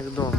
একদম।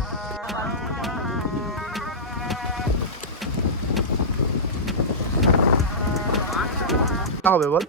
হবে বল।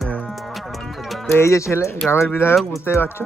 হ্যাঁ। তো এই যে ছেলে গ্রামের বিধায়ক বুঝতেই পারছ?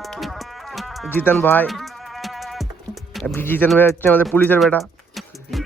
জিতন ভাই। জিতন ভাই হচ্ছে আমাদের পুলিশের বেটা।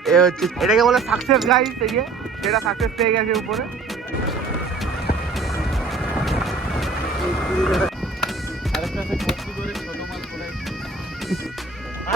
এ হচ্ছে এটাকে বলে সাকসেস গাইড এই যে। সেটা সাকসেস পেয়ে গেছে উপরে।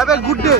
হ্যাভ গুড ডে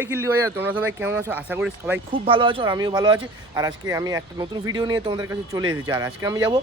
এই কিল্লি ভাইয়া তোমরা সবাই কেমন আছো? আশা করি সবাই খুব ভালো আছো আর আমিও ভালো আছি। আর আজকে আমি একটা নতুন ভিডিও নিয়ে তোমাদের কাছে চলে এসেছি। আর আজকে আমি যাব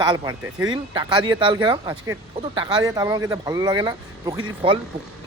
তাল পাড়তে সেদিন টাকা দিয়ে তাল খেলাম। আজকে অত টাকা দিয়ে তাল আমার খেতে ভালো লাগে না। প্রকৃতির ফল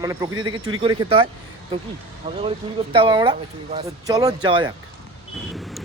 মানে প্রকৃতি থেকে চুরি করে খেতে হয়। তো কি? হালকা করে চুরি করতে হবে আমরা। তো চলো, যাওয়া যাক।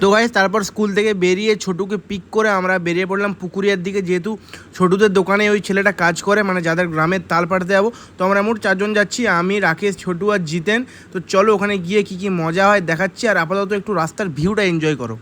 তো গাইজ তারপর স্কুল থেকে বেরিয়ে ছোটুকে পিক করে আমরা বেরিয়ে পড়লাম পুকুরিয়ার দিকে। যেহেতু ছোটুদের দোকানে ওই ছেলেটা কাজ করে মানে যাদের গ্রামের তাল পাড়তে যাব, তো আমরা মোট চারজন যাচ্ছি, আমি, রাকেশ, ছোটু আর জিতেন। তো চলো ওখানে গিয়ে কি কি মজা হয় দেখাচ্ছি, আর আপাতত একটু রাস্তার ভিউটা এনজয় করো।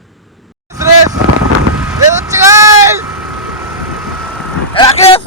রাকেশ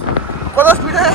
কত স্পিডে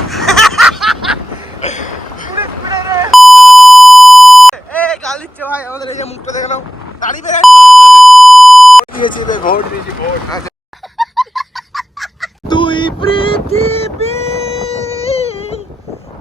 এই গাল দিচ্ছে ভাই আমাদের এই যে মুখটা দেখে নাও দাড়ি বেড়ে দিয়েছি রে ভোট দিয়েছি ভোট আচ্ছা তুই পৃথিবী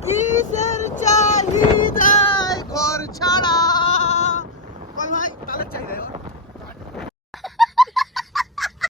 কিসের চাহিদায় ঘর ছাড়া বল ভাই তালের চাহিদায় বল।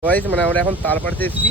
Guys, মানে আমরা এখন তাল পাড়তে এসেছি।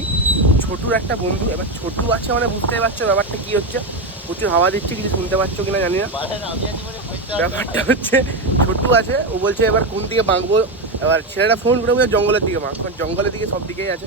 ছোটুর একটা বন্ধু এবার ছোটু আছে মানে বুঝতেই পারছ ব্যাপারটা কি হচ্ছে? প্রচুর হাওয়া দিচ্ছে কিছু শুনতে পাচ্ছ কিনা জানি না। ব্যাপারটা হচ্ছে ছোটু আছে ও বলছে এবার কোন দিকে বাঁকবো এবার ছেলেটা ফোন করে বলছে জঙ্গলের দিকে বাঁক কারণ জঙ্গলের দিকে সব দিকেই আছে।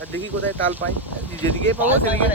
আর দেখি কোথায় তাল পাই যেদিকেই পাবো সেদিকে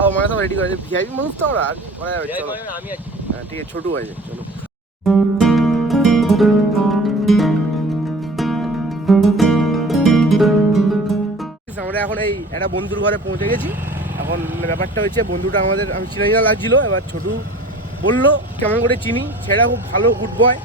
ও মানে সব রেডি করা করে ভিআইপি মানুষ তো আমরা আর কি করা যাবে? চলো। হ্যাঁ ঠিক আছে ছোটু আছে চলো। একটা বন্ধুর ঘরে পৌঁছে গেছি। এখন ব্যাপারটা হচ্ছে বন্ধুটা আমাদের, আমি চিনা চিনা লাগছিল, এবার ছোটু বলল, কেমন করে চিনি? সেটা খুব ভালো গুড বয়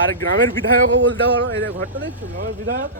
আর গ্রামের বিধায়কও বলতে পারো এদের ঘরটা দেখছ, গ্রামের বিধায়ক?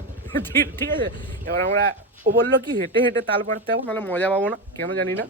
ঠিক ঠিক আছে। এবার আমরা, ও বলল কি, হেঁটে হেঁটে তাল পাড়তে যাব, নাহলে মজা পাবো না, কেন জানি না।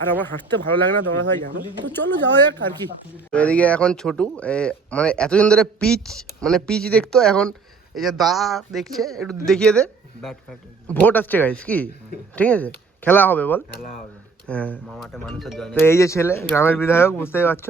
আর আমার হাঁটতে ভালো লাগে না তোমরা সবাই জানো? তো চলো যাওয়া যাক আর কি। এদিকে এখন ছোটু মানে এতদিন ধরে পিচ মানে পিচ দেখতো, এখন এই যে দা দেখছে, একটু দেখিয়ে দে। ব্যাট ফ্যাট ভোট আসছে গাইস কি? ঠিক আছে? খেলা হবে বল। খেলা হবে। হ্যাঁ। মামাটা মানুষের জন্য তো এই যে ছেলে গ্রামের বিধায়ক বুঝতেই পারছ?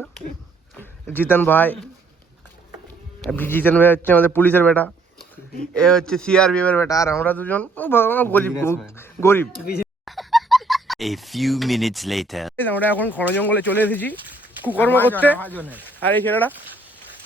জিতন ভাই। জিতন ভাই হচ্ছে আমাদের পুলিশের বেটা। এ হচ্ছে সিআরপিএফ এর বেটা। আর আমরা দুজন ও বাবা, আমরা গরিব গরিব। A few minutes later. আমরা এখন ঘন জঙ্গলে চলে এসেছি কুকর্ম করতে। আর এই ছেলেটা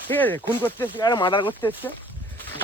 ঠিক আছে খুন করতে এসছে আর মার্ডার করতে এসছে।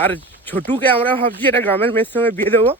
আর ছোটুকে আমরা ভাবছি এটা গ্রামের মেয়ের সঙ্গে বিয়ে দেবো।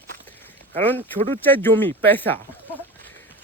কারণ ছোটুর চাই জমি পয়সা।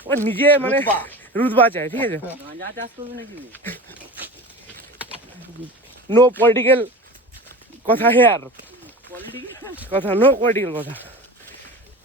ও নিজে মানে রুদবা চায় ঠিক আছে? নো পলিটিক্যাল কথা হেয়ার কথা নো পলিটিক্যাল কথা।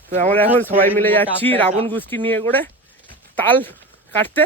তো আমরা এখন সবাই মিলে যাচ্ছি রাবণ গোষ্ঠী নিয়ে করে তাল কাটতে।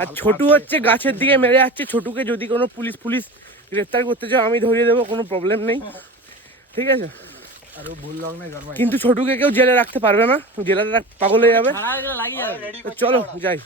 আর ছোটু হচ্ছে গাছের দিকে মেরে যাচ্ছে। ছোটুকে যদি কোনো পুলিশ পুলিশ গ্রেফতার করতে চাও আমি ধরিয়ে দেবো কোনো প্রবলেম নেই। ঠিক আছে? কিন্তু ছোটুকে কেউ জেলে রাখতে পারবে না জেলে রাখ পাগল হয়ে যাবে। চলো যাই।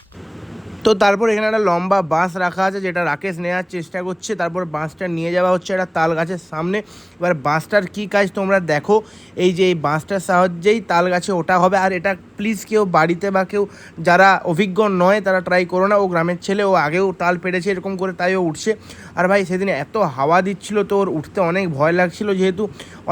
তো তারপর এখানে একটা লম্বা বাঁশ রাখা আছে যেটা রাকেশ নেওয়ার চেষ্টা করছে। তারপর বাঁশটা নিয়ে যাওয়া হচ্ছে একটা তাল গাছের সামনে। এবার বাঁশটার কী কাজ তোমরা দেখো। এই যে এই বাঁশটার সাহায্যেই তাল গাছে ওটা হবে। আর এটা প্লিজ কেউ বাড়িতে বা কেউ যারা অভিজ্ঞ নয় তারা ট্রাই করো না। ও গ্রামের ছেলে ও আগেও তাল পেড়েছে এরকম করে তাই ও উঠছে। আর ভাই সেদিন এত হাওয়া দিচ্ছিল তো ওর উঠতে অনেক ভয় লাগছিল যেহেতু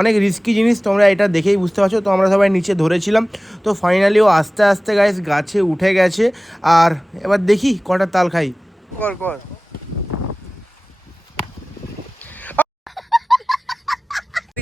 অনেক রিস্কি জিনিস তোমরা এটা দেখেই বুঝতে পারছ। তো আমরা সবাই নিচে ধরেছিলাম। তো ফাইনালি ও আস্তে আস্তে গাইস গাছে উঠে গেছে। আর এবার দেখি কটা তাল খাই। কর কর।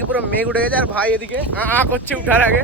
পুরো মেঘ উঠে গেছে আর ভাই এদিকে আ করছে উঠার আগে।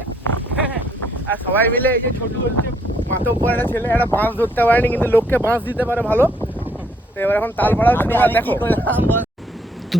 আর সবাই মিলে এই যে ছোট হচ্ছে মাতব্বর একটা ছেলে একটা বাঁশ ধরতে পারেনি কিন্তু লোককে বাঁশ দিতে পারে ভালো। তো এবার এখন তাল পাড়া দেখো।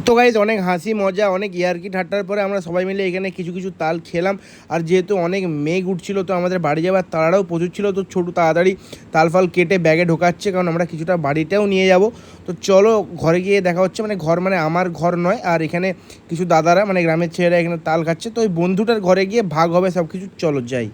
তো গাইজ অনেক হাসি, মজা, অনেক ইয়ারকি ঠাট্টার পরে আমরা সবাই মিলে এখানে কিছু কিছু তাল খেলাম। আর যেহেতু অনেক মেঘ উঠছিল, তো আমাদের বাড়ি যাওয়ার তাড়াও প্রচুর ছিল, তো ছোটু তাড়াতাড়ি তাল ফাল কেটে ব্যাগে ঢোকাচ্ছে, কারণ আমরা কিছুটা বাড়িতেও নিয়ে যাব। তো চলো ঘরে গিয়ে দেখা হচ্ছে মানে ঘর মানে আমার ঘর নয়, আর এখানে কিছু দাদারা মানে গ্রামের ছেলেরা এখানে তাল খাচ্ছে। তো ওই বন্ধুটার ঘরে গিয়ে ভাগ হবে সব কিছু চলো যাই।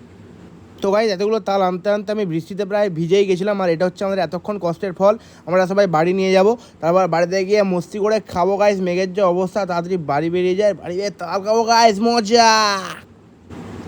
তো গাইজ এতগুলো তাল আনতে আনতে আমি বৃষ্টিতে প্রায় ভিজেই গেছিলাম, আর এটা হচ্ছে আমাদের এতক্ষণ কষ্টের ফল। আমরা সবাই বাড়ি নিয়ে যাব। তারপর বাড়িতে গিয়ে মস্তি করে খাব গাইস মেঘের যে অবস্থা, তাড়াতাড়ি বাড়ি বেরিয়ে যায়, বাড়ি তাল খাব গাইজ মজা!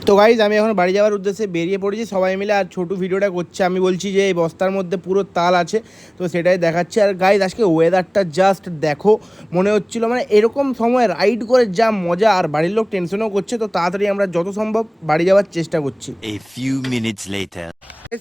তো গাইজ আমি এখন বাড়ি যাওয়ার উদ্দেশ্যে বেরিয়ে পড়েছি। সবাই মিলে আর ছোটো ভিডিওটা করছে। আমি বলছি যে এই বস্তার মধ্যে পুরো তাল আছে তো সেটাই দেখাচ্ছে। আর গাইজ আজকে ওয়েদারটা জাস্ট দেখো মনে হচ্ছিল মানে এরকম সময় রাইড করে যা মজা আর বাড়ির লোক টেনশনও করছে তো তাড়াতাড়ি আমরা যত সম্ভব বাড়ি যাওয়ার চেষ্টা করছি।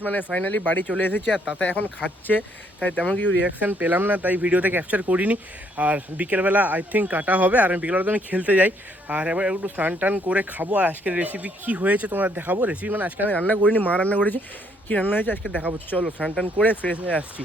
মানে ফাইনালি বাড়ি চলে এসেছে আর তাতে এখন খাচ্ছে তাই তেমন কিছু রিয়াকশান পেলাম না তাই ভিডিওতে ক্যাপচার করিনি। আর বিকেলবেলা আই থিঙ্ক কাটা হবে আর আমি বিকেলবেলা তো আমি খেলতে যাই। আর এবার একটু স্নান টান করে খাব আর আজকের রেসিপি কী হয়েছে তোমরা দেখাবো রেসিপি মানে আজকে আমি রান্না করিনি মা রান্না করেছি। কী রান্না হয়েছে আজকে দেখাবো চলো স্নান টান করে ফ্রেশ হয়ে আসছি.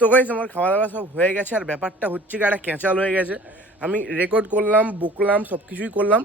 তো গাইস আমার খাওয়া দাওয়া সব হয়ে গেছে আর ব্যাপারটা হচ্ছে কি একটা ক্যাঁচাল হয়ে গেছে। আমি রেকর্ড করলাম বকলাম সব কিছুই করলাম।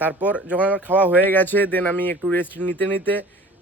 তারপর যখন আমার খাওয়া হয়ে গেছে দেন আমি একটু রেস্ট নিতে নিতে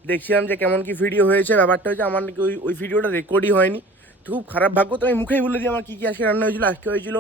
দেখছিলাম যে কেমন কি ভিডিও হয়েছে। ব্যাপারটা হচ্ছে আমার নাকি ওই ওই ভিডিওটা রেকর্ডই হয়নি। তো খুব খারাপ ভাগ্য তো আমি মুখেই বলে দিই আমার কী কী আজকে রান্না হয়েছিল? আজকে হয়েছিল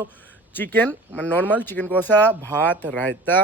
চিকেন মানে নর্মাল চিকেন কষা ভাত রায়তা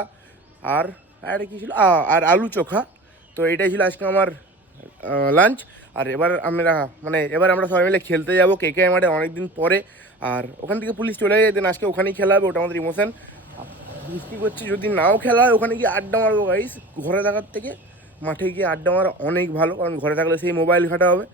আর আর এটা কী ছিল? আর আলু চোখা। তো এটাই ছিল আজকে আমার লাঞ্চ আর এবার আমরা মানে এবার আমরা সবাই মিলে খেলতে যাব কে কে মাঠে অনেকদিন পরে। আর ওখান থেকে পুলিশ চলে যায় দেন আজকে ওখানেই খেলা হবে, ওটা আমাদের ইমোশন বৃষ্টি করছে যদি নাও খেলা হয়, ওখানে গিয়ে আড্ডা মারবো গাইস ঘরে থাকার থেকে মাঠে গিয়ে আড্ডা মারা অনেক ভালো, কারণ ঘরে থাকলে সেই মোবাইল ঘাটা হবে।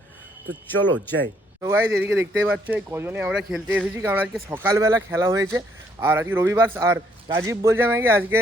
তো চলো যাই। তো গাইজ এদিকে দেখতেই পাচ্ছ, এই কজনে আমরা খেলতে এসেছি, কারণ আজকে সকালবেলা খেলা হয়েছে। আর আজকে রবিবার, আর রাজীব বলছে নাকি আজকে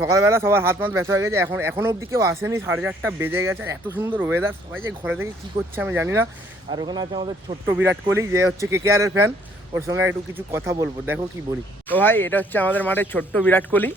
সকালবেলা সবার হাত মাত ব্যথা হয়ে গেছে। এখন এখনও অবধি কেউ আসেনি সাড়ে চারটা বেজে গেছে। আর এত সুন্দর ওয়েদার সবাই যে ঘরে থেকে কী করছে আমি জানি না। আর ওখানে আছে আমাদের ছোট্ট বিরাট কোহলি যে হচ্ছে কে কেআরের ফ্যান ওর সঙ্গে একটু কিছু কথা বলব দেখো কি বলি। তো ভাই এটা হচ্ছে আমাদের মাঠের ছোট্ট বিরাট কোহলি।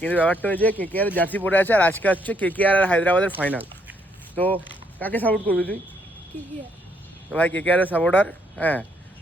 কিন্তু ব্যাপারটা হয়েছে কে কে আর জার্সি পরে আছে আর আজকে হচ্ছে কে কে আর হায়দ্রাবাদের ফাইনাল তো কাকে সাপোর্ট করবি তুই? তো ভাই কে কে আর সাপোর্টার হ্যাঁ।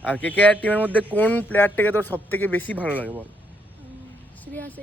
আর কে কে আর টিমের মধ্যে কোন প্লেয়ারটাকে তোর সব থেকে বেশি ভালো লাগে বল? শ্রেয়াস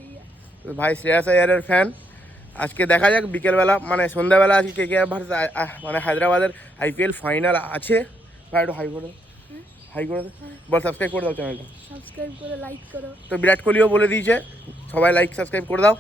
ভাই শ্রেয়াস আয়ারের ফ্যান আজকে দেখা যাক বিকেলবেলা মানে সন্ধ্যাবেলা আজকে কে কে আর ভার্সেস মানে হায়দ্রাবাদের আইপিএল ফাইনাল আছে। ভাই একটু হাই করে হাই করে বল সাবস্ক্রাইব করে দাও চ্যানেলটা সাবস্ক্রাইব করে লাইক করো। তো বিরাট কোহলিও বলে দিয়েছে সবাই লাইক সাবস্ক্রাইব করে দাও।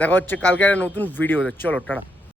দেখা হচ্ছে কালকে একটা নতুন ভিডিওতে চলো টাটা।